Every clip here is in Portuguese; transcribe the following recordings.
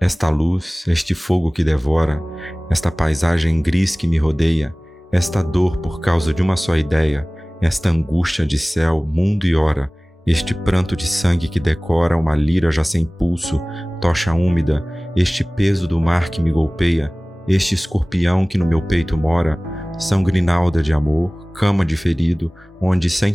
Esta luz, este fogo que devora, esta paisagem gris que me rodeia, esta dor por causa de uma só ideia, esta angústia de céu, mundo e hora, este pranto de sangue que decora uma lira já sem pulso, tocha úmida, este peso do mar que me golpeia, este escorpião que no meu peito mora, são grinalda de amor, cama de ferido, onde sem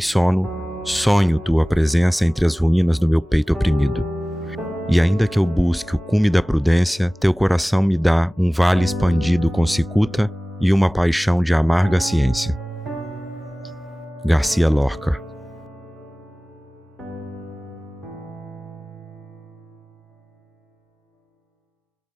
sono sonho tua presença entre as ruínas do meu peito oprimido. E ainda que eu busque o cume da prudência, teu coração me dá um vale expandido com cicuta e uma paixão de amarga ciência. Garcia Lorca